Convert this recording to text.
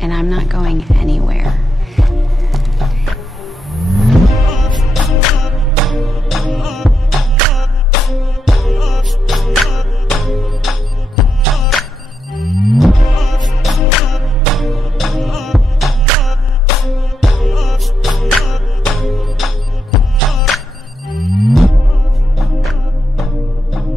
and I'm not going anywhere.